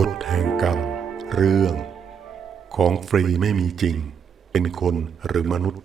กฎแห่งกรรม เรื่อง ของฟรีไม่มีจริง เป็นคนหรือมนุษย์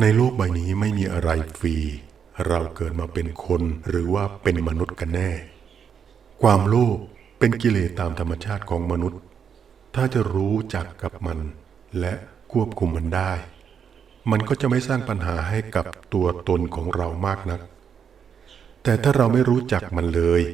ในโลกใบนี้ไม่มีอะไรฟรี เราเกิดมาเป็นคนหรือว่าเป็นมนุษย์กันแน่ ความโลภเป็นกิเลสตามธรรมชาติของมนุษย์ ถ้าจะรู้จักกับมัน และควบคุมมันได้ มันก็จะไม่สร้างปัญหาให้กับตัวตนของเรามากนัก แต่ถ้าเราไม่รู้จักมันเลย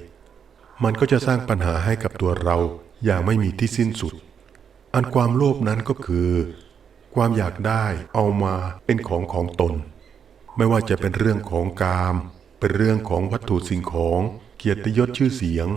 มันก็จะสร้างปัญหาให้กับตัวเราอย่างไม่มีที่สิ้นสุด อันความโลภนั้นก็คือ ความอยากได้เอามาเป็นของของตน ไม่ว่าจะเป็นเรื่องของกาม เป็นเรื่องของวัตถุสิ่งของเกียรติยศชื่อเสียง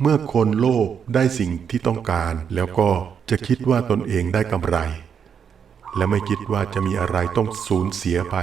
เมื่อคนโลภได้สิ่งที่ต้องการ แล้วก็จะคิดว่าตนเองได้กำไร และไม่คิดว่าจะมีอะไรต้องสูญเสียไป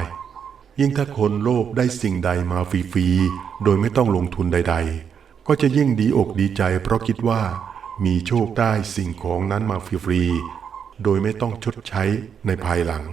ยิ่งถ้าคนโลภได้สิ่งใดมาฟรีๆโดยไม่ต้องลงทุนใด ๆ ก็จะยิ่งดีอกดีใจเพราะคิดว่ามีโชคได้สิ่งของนั้นมาฟรีๆ โดยไม่ต้องชดใช้ในภายหลัง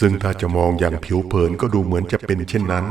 ซึ่งถ้าจะมองอย่างผิวเผินก็ดูเหมือนจะเป็นเช่นนั้น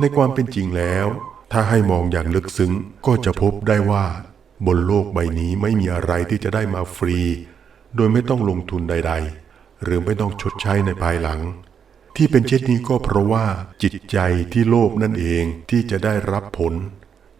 ในความเป็นจริงแล้ว ถ้าให้มองอย่างลึกซึ้งก็จะพบได้ว่า บนโลกใบนี้ไม่มีอะไรที่จะได้มาฟรี โดยไม่ต้องลงทุนใด ๆ หรือไม่ต้องชดใช้ในภายหลัง ที่เป็นเช่นนี้ก็เพราะว่าจิตใจที่โลภนั่นเองที่จะได้รับผล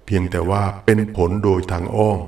เพียงแต่ว่าเป็นผลโดยทางอ้อม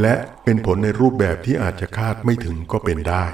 และเป็นผลในรูปแบบที่อาจจะคาดไม่ถึงก็เป็นได้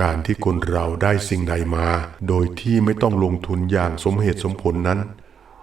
การที่คนเราได้สิ่งใดมา โดยที่ไม่ต้องลงทุนอย่างสมเหตุสมผลนั้น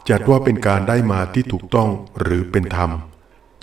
จัดว่าเป็นการได้มาที่ถูกต้องหรือเป็นธรรม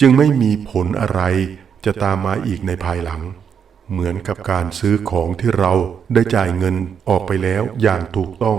จึงไม่มีผลอะไรจะตามมาอีกในภายหลัง เหมือนกับการซื้อของที่เราได้จ่ายเงินออกไปแล้วอย่างถูกต้อง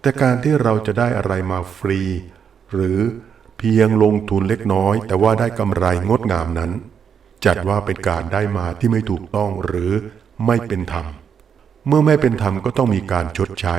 แต่การที่เราจะได้อะไรมาฟรี หรือ พียงลงทุนเล็กน้อย แต่ว่าได้กำไรงดงามนั้น จัดว่าเป็นการได้มาที่ไม่ถูกต้องหรือไม่เป็นธรรม เมื่อไม่เป็นธรรมก็ต้องมีการชดใช้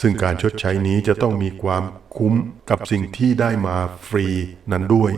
ซึ่งการชดใช้นี้จะต้องมีความคุ้มกับสิ่งที่ได้มาฟรีนั้นด้วย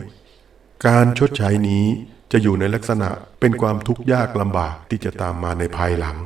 การชดใช้นี้จะอยู่ในลักษณะเป็นความทุกข์ยากลำบากที่จะตามมาในภายหลัง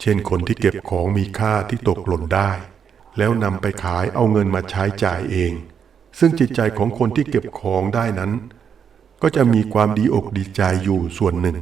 เช่นคนที่เก็บของมีค่าที่ตกหล่นได้ แล้วนำไปขายเอาเงินมาใช้จ่ายเอง ซึ่งจิตใจของคนที่เก็บของได้นั้น ก็จะมีความดีอกดีใจอยู่ส่วนหนึ่ง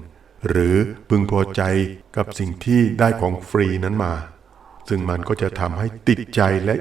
หรือพึงพอใจกับสิ่งที่ได้ของฟรีนั้นมา ซึ่งมันก็จะทำให้ติดใจและ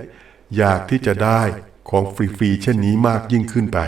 อยากที่จะได้ของฟรีๆเช่นนี้มากยิ่งขึ้นไป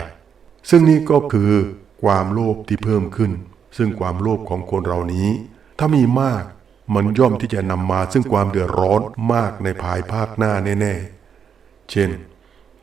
ซึ่งนี่ก็คือความโลภที่เพิ่มขึ้น ซึ่งความโลภของคนเรานี้ ถ้ามีมากมันย่อมที่จะนำมาซึ่งความเดือดร้อนมากในภายภาคหน้าแน่ ๆ เช่น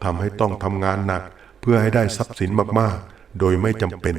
ทำให้ต้องทำงานหนักเพื่อให้ได้ทรัพย์สินมากๆ โดยไม่จำเป็น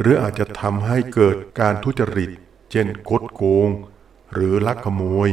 หรืออาจจะทำให้เกิดการทุจริต เช่นคดโกง หรือลักขโมย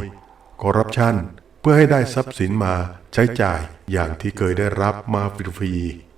คอร์รัปชันเพื่อให้ได้ทรัพย์สินมาใช้จ่ายอย่างที่เคยได้รับมาฟรี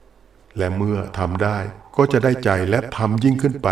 ๆและเมื่อทำได้ก็จะได้ใจและทำยิ่งขึ้นไป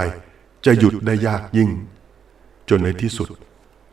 จะหยุดได้ยากยิ่ง จนในที่สุด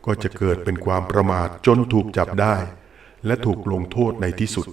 ก็จะเกิดเป็นความประมาทจนถูกจับได้ และถูกลงโทษในที่สุด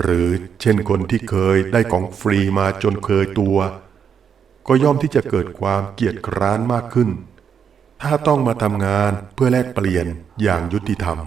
หรือเช่นคนที่เคยได้ของฟรีมาจนเคยตัว ก็ย่อมที่จะเกิดความเกียดคร้านมากขึ้น ถ้าต้องมาทำงานเพื่อแลกเปลี่ยนอย่างยุติธรรม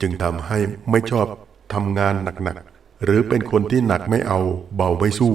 จึงทำให้ไม่ชอบทำงานหนักๆ หรือเป็นคนที่หนักไม่เอาเบาไม่สู้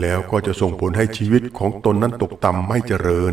แล้วก็จะส่งผลให้ชีวิตของตนนั้นตกต่ำไม่เจริญ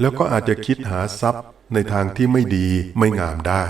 แล้วก็อาจจะคิดหาทรัพย์ในทางที่ไม่ดีไม่งามได้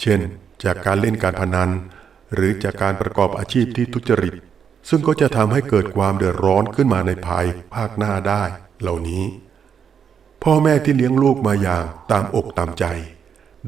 เช่น จากการเล่นการพนัน หรือจากการประกอบอาชีพที่ทุจริต ซึ่งก็จะทำให้เกิดความเดือดร้อนขึ้นมาในภายภาคหน้าได้เหล่านี้ พ่อแม่ที่เลี้ยงลูกมาอย่างตามอกตามใจ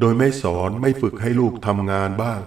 โดยไม่สอนไม่ฝึกให้ลูกทำงานบ้าง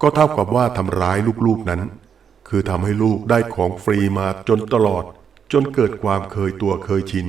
ก็เท่ากับว่าทำร้ายลูกๆนั้น คือทำให้ลูกได้ของฟรีมาจนตลอด จนเกิดความเคยตัวเคยชิน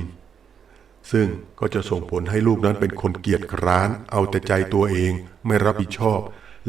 ซึ่งก็จะส่งผลให้ลูกนั้นเป็นคนเกียจคร้าน เอาแต่ใจตัวเองไม่รับผิดชอบ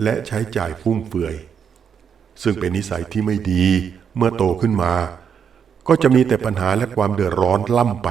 และใช้จ่ายฟุ่มเฟือย ซึ่งเป็นนิสัยที่ไม่ดีเมื่อโตขึ้นมา ก็จะมีแต่ปัญหาและความเดือดร้อนล่ำไป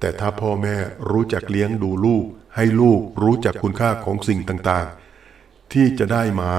แต่ถ้าพ่อแม่รู้จักเลี้ยงดูลูก ให้ลูกรู้จักคุณค่าของสิ่งต่างๆ ที่จะได้มา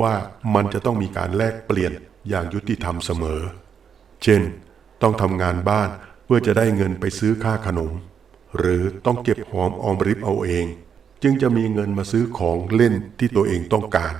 ว่ามันจะต้องมีการแลกเปลี่ยนอย่างยุติธรรมเสมอ เช่น ต้องทำงานบ้านเพื่อจะได้เงินไปซื้อค่าขนม หรือต้องเก็บหอมออมริบเอาเอง จึงจะมีเงินมาซื้อของเล่นที่ตัวเองต้องการ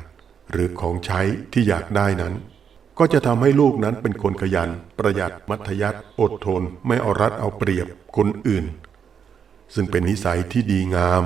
หรือของใช้ที่อยากได้นั้น ก็จะทำให้ลูกนั้นเป็นคนขยัน ประหยัดมัธยัติอดทน ไม่เอารัดเอาเปรียบคนอื่น ซึ่งเป็นนิสัยที่ดีงาม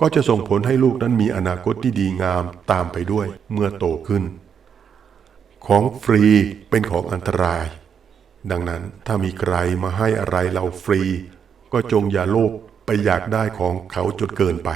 ก็จะส่งผลให้ลูกนั้นมีอนาคตที่ดีงามตามไปด้วยเมื่อโตขึ้น ของฟรีเป็นของอันตราย ดังนั้นถ้ามีใครมาให้อะไรเราฟรี ก็จงอย่าโลภไปอยากได้ของเขาจนเกินไป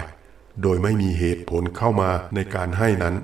โดยไม่มีเหตุผลเข้ามาในการให้นั้น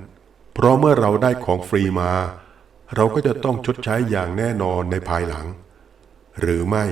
เพราะเมื่อเราได้ของฟรีมา เราก็จะต้องชดใช้อย่างแน่นอนในภายหลัง หรือไม่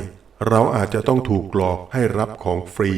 เราอาจจะต้องถูกหลอกให้รับของฟรี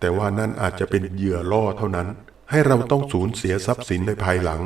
แต่ว่านั่นอาจจะเป็นเหยื่อล่อเท่านั้น ให้เราต้องสูญเสียทรัพย์สินในภายหลัง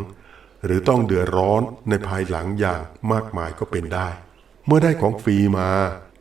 หรือต้องเดือดร้อนในภายหลังอย่างมากมายก็เป็นได้ เมื่อได้ของฟรีมา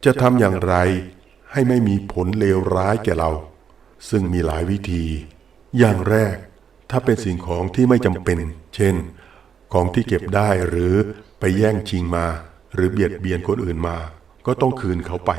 จะทำอย่างไรให้ไม่มีผลเลวร้ายแก่เรา ซึ่งมีหลายวิธี อย่างแรก ถ้าเป็นสิ่งของที่ไม่จำเป็น เช่น ของที่เก็บได้หรือไปแย่งชิงมา หรือเบียดเบียนคนอื่นมา ก็ต้องคืนเขาไป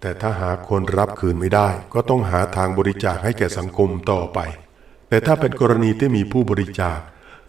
แต่ถ้าหาคนรับคืนไม่ได้ ก็ต้องหาทางบริจาคให้แก่สังคมต่อไป แต่ถ้าเป็นกรณีที่มีผู้บริจาค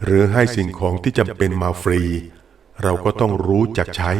หรือให้สิ่งของที่จำเป็นมาฟรี เราก็ต้องรู้จักใช้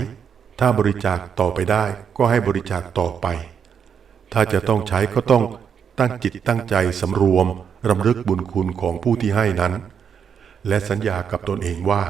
ถ้าบริจาคต่อไปได้ ก็ให้บริจาคต่อไป ถ้าจะต้องใช้ก็ต้องตั้งจิตตั้งใจสำรวม รำลึกบุญคุณของผู้ที่ให้นั้น และสัญญากับตนเองว่า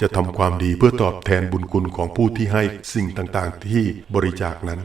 จะทำความดีเพื่อตอบแทนบุญคุณของผู้ที่ให้สิ่งต่างๆ ที่บริจาคนั้น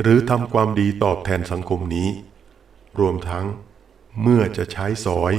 หรือทำความดีตอบแทนสังคมนี้ รวมทั้ง เมื่อจะใช้สอย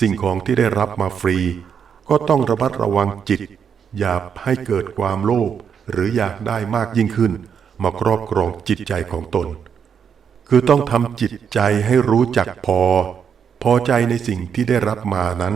สิ่งของที่ได้รับมาฟรี ก็ต้องระมัดระวังจิต อย่าให้เกิดความโลภหรืออยากได้มากยิ่งขึ้น มาครอบครองจิตใจของตน คือต้องทำจิตใจให้รู้จักพอ พอใจในสิ่งที่ได้รับมานั้น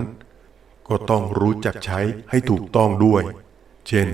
ก็ต้องรู้จักใช้ให้ถูกต้องด้วย เช่น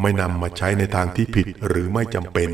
ไม่นำมาใช้ในทางที่ผิดหรือไม่จำเป็น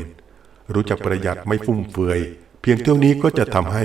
รู้จักประหยัดไม่ฟุ่มเฟือย เพียงเท่านี้ก็จะทำให้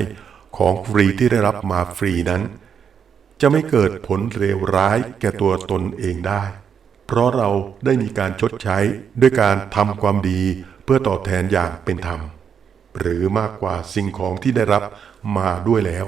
ของฟรีที่ได้รับมาฟรีนั้น จะไม่เกิดผลเลวร้ายแก่ตัวตนเองได้ เพราะเราได้มีการชดใช้ด้วยการทำความดีเพื่อตอบแทนอย่างเป็นธรรม หรือมากกว่าสิ่งของที่ได้รับมาด้วยแล้ว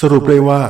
สรุปเลยว่า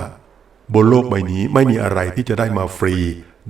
บนโลกใบนี้ไม่มีอะไรที่จะได้มาฟรี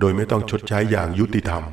โดยไม่ต้องชดใช้อย่างยุติธรรม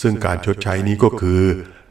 ซึ่งการชดใช้นี้ก็คือ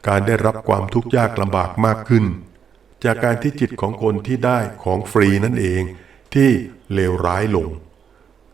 การได้รับความทุกข์ยากลำบากมากขึ้น จากการที่จิตของคนที่ได้ของฟรีนั่นเอง ที่เลวร้ายลง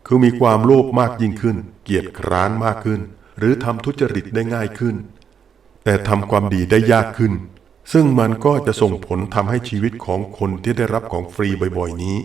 คือมีความโลภมากยิ่งขึ้น เกียจคร้านมากขึ้น หรือทำทุจริตได้ง่ายขึ้น แต่ทำความดีได้ยากขึ้นซึ่งมันก็จะส่งผลทำให้ชีวิตของคนที่ได้รับของฟรีบ่อยๆนี้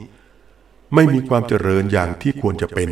ไม่มีความเจริญอย่างที่ควรจะเป็น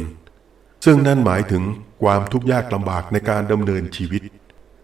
ซึ่งนั่นหมายถึงความทุกข์ยากลำบากในการดำเนินชีวิต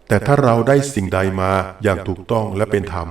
แต่ถ้าเราได้สิ่งใดมาอย่างถูกต้องและเป็นธรรม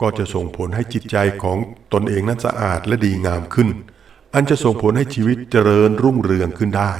ก็จะส่งผลให้จิตใจของตนเองนั้นสะอาดและดีงามขึ้น อันจะส่งผลให้ชีวิตเจริญรุ่งเรืองขึ้นได้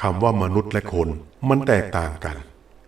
คำว่ามนุษย์และคนมันแตกต่างกัน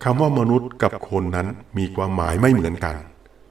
คำว่ามนุษย์กับคนนั้นมีความหมายไม่เหมือนกัน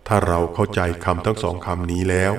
ถ้าเราเข้าใจคำทั้งสองคำนี้แล้ว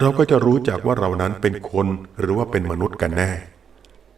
เราก็จะรู้จักว่าเรานั้นเป็นคนหรือว่าเป็นมนุษย์กันแน่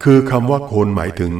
คือคำว่าคนหมายถึง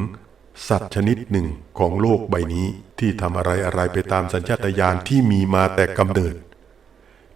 สัตว์ชนิดหนึ่งของโลกใบนี้ที่ทำอะไรอะไรไปตามสัญชาตญาณที่มีมาแต่กำเนิด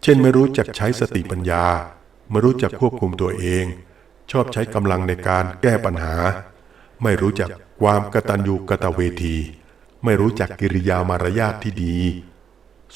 เช่นไม่รู้จักใช้สติปัญญา ไม่รู้จักควบคุมตัวเอง ชอบใช้กำลังในการแก้ปัญหา ไม่รู้จักความกตัญญูกตเวที ไม่รู้จักกิริยามารยาทที่ดี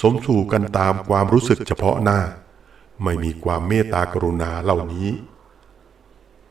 สมสู่กันตามความรู้สึกเฉพาะหน้า ไม่มีความเมตตากรุณาเหล่านี้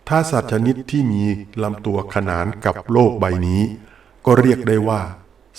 ถ้าสัตว์ชนิดที่มีลำตัวขนานกับโลกใบนี้ ก็เรียกได้ว่า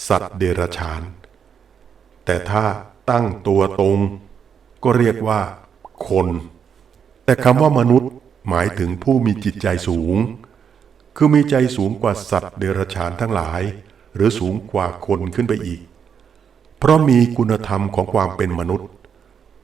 สัตว์เดรัจฉาน แต่ถ้าตั้งตัวตรง ก็เรียกว่า คน แต่คำว่ามนุษย์หมายถึงผู้มีจิตใจสูง คือมีใจสูงกว่าสัตว์เดรัจฉานทั้งหลาย หรือสูงกว่าคนขึ้นไปอีก เพราะมีคุณธรรมของความเป็นมนุษย์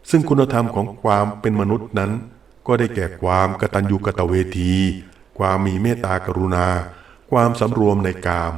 ซึ่งคุณธรรมของความเป็นมนุษย์นั้น ก็ได้แก่ความกตัญญูกตเวที ความมีเมตตากรุณา ความสำรวมในกาม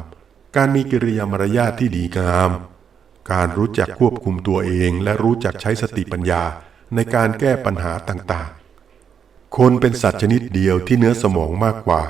การมีกิริยามารยาทที่ดีงาม การรู้จักควบคุมตัวเองและรู้จักใช้สติปัญญาในการแก้ปัญหาต่างๆ คนเป็นสัตว์ชนิดเดียวที่เนื้อสมองมากกว่า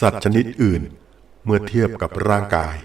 สัตว์ชนิดอื่น เมื่อเทียบกับร่างกาย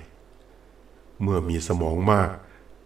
เมื่อมีสมองมาก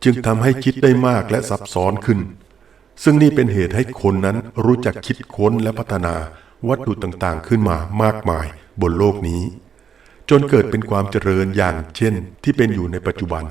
จึงทำให้คิดได้มากและซับซ้อนขึ้น ซึ่งนี่เป็นเหตุให้คนนั้นรู้จักคิดค้นและพัฒนาวัตถุต่างๆ ขึ้นมามากมายบนโลกนี้ จนเกิดเป็นความเจริญอย่างเช่นที่เป็นอยู่ในปัจจุบัน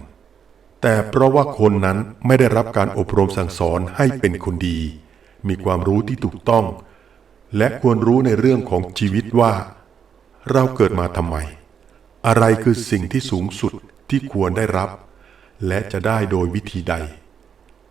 แต่เพราะว่าคนนั้นไม่ได้รับการอบรมสั่งสอนให้เป็นคนดี มีความรู้ที่ถูกต้อง และควรรู้ในเรื่องของชีวิตว่า เราเกิดมาทำไม อะไรคือสิ่งที่สูงสุดที่ควรได้รับ และจะได้โดยวิธีใด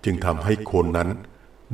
จึงทำให้คนนั้น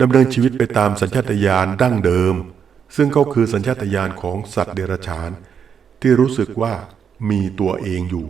ดำเนินชีวิตไปตามสัญชาตญาณดั้งเดิม ซึ่งก็คือสัญชาตญาณของสัตว์เดรัจฉาน ที่รู้สึกว่ามีตัวเองอยู่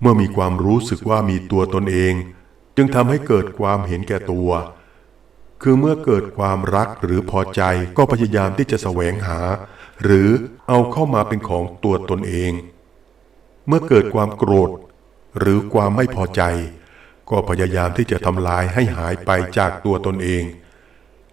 เมื่อมีความรู้สึกว่ามีตัวตนเอง จึงทำให้เกิดความเห็นแก่ตัว คือเมื่อเกิดความรักหรือพอใจก็พยายามที่จะแสวงหา หรือเอาเข้ามาเป็นของตัวตนเอง เมื่อเกิดความโกรธ หรือความไม่พอใจ ก็พยายามที่จะทำลายให้หายไปจากตัวตนเอง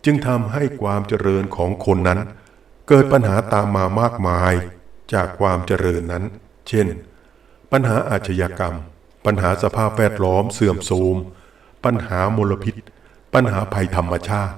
จึงทำให้ความเจริญของคนนั้น เกิดปัญหาตามมามากมายจากความเจริญนั้น เช่น ปัญหาอาชญากรรม ปัญหาสภาพแวดล้อมเสื่อมโทรม ปัญหามลพิษ ปัญหาภัยธรรมชาติ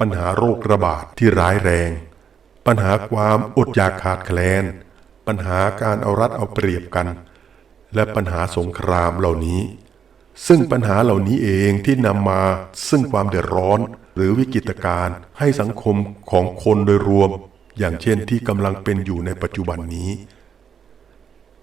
ปัญหาโรคระบาดที่ร้ายแรง ปัญหาความอดอยากขาดแคลน ปัญหาการเอารัดเอาเปรียบกัน และปัญหาสงครามเหล่านี้ ซึ่งปัญหาเหล่านี้เองที่นำมาซึ่งความเดือดร้อน หรือวิกฤตการณ์ให้สังคมของคนโดยรวม อย่างเช่นที่กำลังเป็นอยู่ในปัจจุบันนี้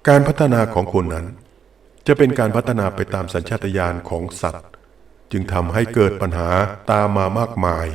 การพัฒนาของคนนั้น จะเป็นการพัฒนาไปตามสัญชาตญาณของสัตว์ จึงทำให้เกิดปัญหาตามมามากมาย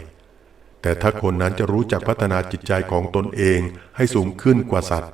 แต่ถ้าคนนั้นจะรู้จักพัฒนาจิตใจของตนเองให้สูงขึ้นกว่าสัตว์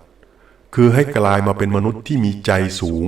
คือให้กลายมาเป็นมนุษย์ที่มีใจสูง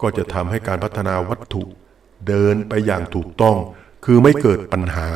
ก็จะทำให้การพัฒนาวัตถุเดินไปอย่างถูกต้อง คือไม่เกิดปัญหา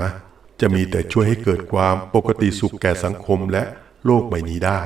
จะมีแต่ช่วยให้เกิดความปกติสุขแก่สังคมและโลกใบนี้ได้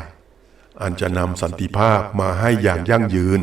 อันจะนำสันติภาพมาให้อย่างยั่งยืน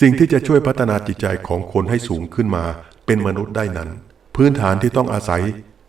สิ่งที่จะช่วยพัฒนาจิตใจของคนให้สูงขึ้นมาเป็นมนุษย์ได้นั้น พื้นฐานที่ต้องอาศัย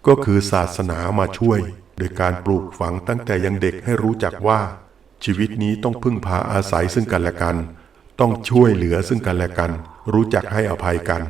ก็คือศาสนามาช่วย โดยการปลูกฝังตั้งแต่ยังเด็กให้รู้จักว่า ชีวิตนี้ต้องพึ่งพาอาศัยซึ่งกันและกัน ต้องช่วยเหลือซึ่งกันและกัน รู้จักให้อภัยกัน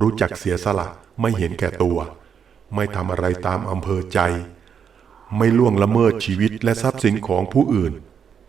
รู้จักเสียสละ ไม่เห็นแก่ตัว ไม่ทำอะไรตามอำเภอใจ ไม่ล่วงละเมิดชีวิตและทรัพย์สินของผู้อื่น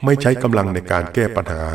ไม่ใช้กำลังในการแก้ปัญหา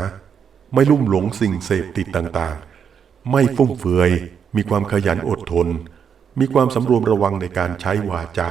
ไม่ลุ่มหลงสิ่งเสพติดต่างๆ ไม่ฟุ่มเฟือย มีความขยันอดทน มีความสำรวมระวังในการใช้วาจา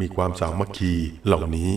มีความสามัคคีเหล่านี้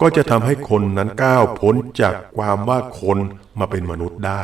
ก็จะทำให้คนนั้นก้าวพ้นจากความว่าคนมาเป็นมนุษย์ได้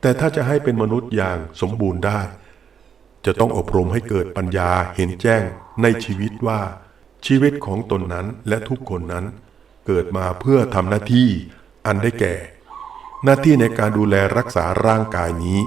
แต่ถ้าจะให้เป็นมนุษย์อย่างสมบูรณ์ได้ จะต้องอบรมให้เกิดปัญญาเห็นแจ้งในชีวิตว่า ชีวิตของตนนั้นและทุกคนนั้น เกิดมาเพื่อทำหน้าที่อันได้แก่ หน้าที่ในการดูแลรักษาร่างกายนี้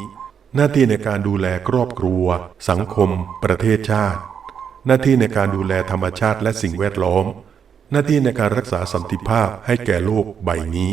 หน้าที่ในการดูแลครอบครัว สังคม ประเทศชาติ หน้าที่ในการดูแลธรรมชาติและสิ่งแวดล้อม หน้าที่ในการรักษาสันติภาพให้แก่โลกใบนี้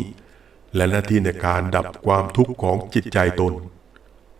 และหน้าที่ในการดับความทุกข์ของจิตใจตน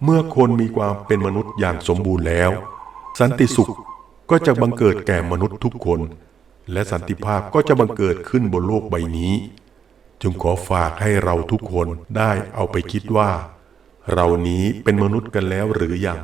เมื่อคนมีความเป็นมนุษย์อย่างสมบูรณ์แล้ว สันติสุขก็จะบังเกิดแก่มนุษย์ทุกคน และสันติภาพก็จะบังเกิดขึ้นบนโลกใบนี้ จึงขอฝากให้เราทุกคนได้เอาไปคิดว่า เรานี้เป็นมนุษย์กันแล้วหรือยัง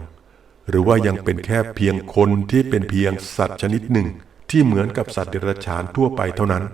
หรือว่ายังเป็นแค่เพียงคนที่เป็นเพียงสัตว์ชนิดหนึ่ง ที่เหมือนกับสัตว์เดรัจฉานทั่วไปเท่านั้น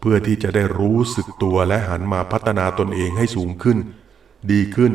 เพื่อที่จะได้รู้สึกตัวและหันมาพัฒนาตนเองให้สูงขึ้น ดีขึ้น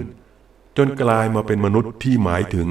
จนกลายมาเป็นมนุษย์ที่หมายถึง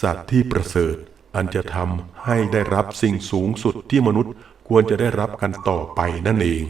สัตว์ที่ประเสริฐ อันจะทำให้ได้รับสิ่งสูงสุดที่มนุษย์ควรจะได้รับกันต่อไปนั่นเอง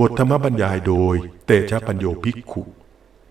บทธรรมบรรยายโดย เตชะปัญโยภิกขุ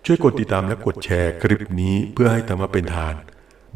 ช่วยกดติดตามและกดแชร์คลิปนี้เพื่อให้ธรรมะเป็นทาน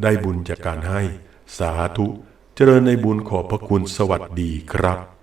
ได้บุญจากการให้ สาธุ เจริญในบุญขอบพระคุณสวัสดีครับ